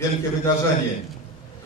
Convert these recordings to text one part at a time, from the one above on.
wielkie wydarzenie,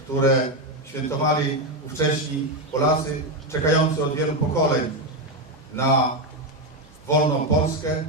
które świętowali ówcześni Polacy, czekający od wielu pokoleń na wolną Polskę,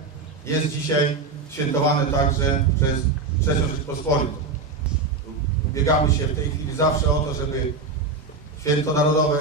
jest dzisiaj świętowane także przez III Rzeczpospolitą. Ubiegamy się w tej chwili zawsze o to, żeby święto narodowe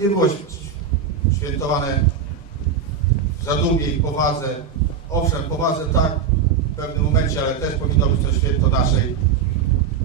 nie było świętowane w zadumie i powadze. Owszem, powadze tak w pewnym momencie, ale też powinno być to święto naszej,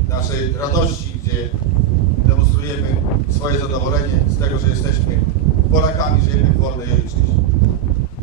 naszej radości, gdzie demonstrujemy swoje zadowolenie z tego, że jesteśmy Polakami, żyjemy w wolnej ojczyźnie.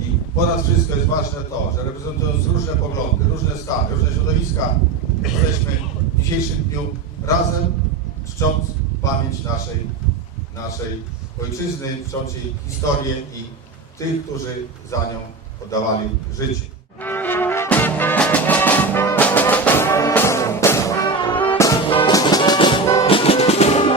I ponad wszystko jest ważne to, że reprezentując różne poglądy, różne stany, różne środowiska, jesteśmy w dzisiejszym dniu razem, czcząc pamięć naszej, naszej ojczyzny, czcząc jej historię i tych, którzy za nią oddawali życie.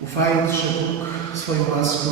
Ufając, że Bóg swoją łaską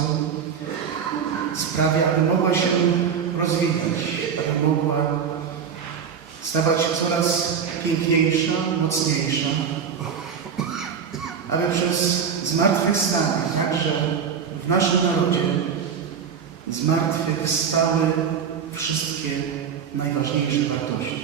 sprawia, aby mogła się rozwijać, aby mogła stawać się coraz piękniejsza, mocniejsza, aby przez zmartwychwstanie także w naszym narodzie zmartwychwstały wszystkie najważniejsze wartości.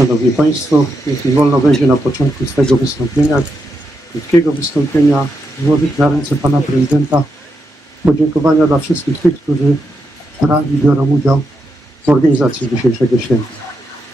Szanowni Państwo, jeśli wolno będzie na początku swojego wystąpienia, krótkiego wystąpienia, złożyć na ręce Pana Prezydenta podziękowania dla wszystkich tych, którzy brali, biorą udział w organizacji dzisiejszego święta.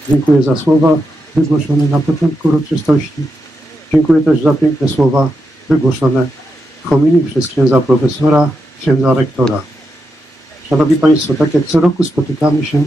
Dziękuję za słowa wygłoszone na początku uroczystości. Dziękuję też za piękne słowa wygłoszone w homilii przez księdza profesora, księdza rektora. Szanowni Państwo, tak jak co roku spotykamy się,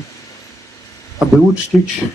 aby uczcić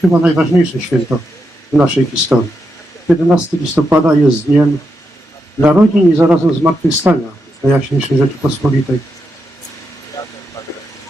chyba najważniejsze święto w naszej historii. 11 listopada jest dniem narodzin i zarazem zmartwychwstania Najjaśniejszej Rzeczypospolitej.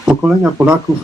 Pokolenia Polaków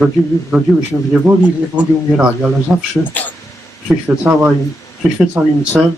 rodzili, rodziły się w niewoli i w niewoli umierali, ale zawsze przyświecała im, przyświecał im cel,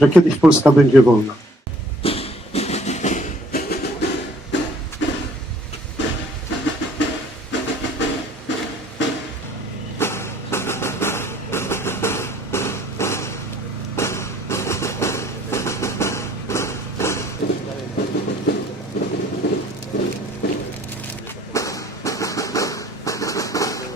że kiedyś Polska będzie wolna.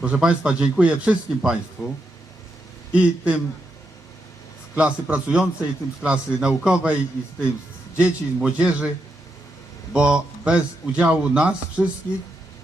Proszę Państwa, dziękuję wszystkim Państwu i tym z klasy pracującej, tym z klasy naukowej i z tym z dzieci, z młodzieży, bo bez udziału nas wszystkich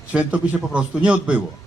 święto by się po prostu nie odbyło.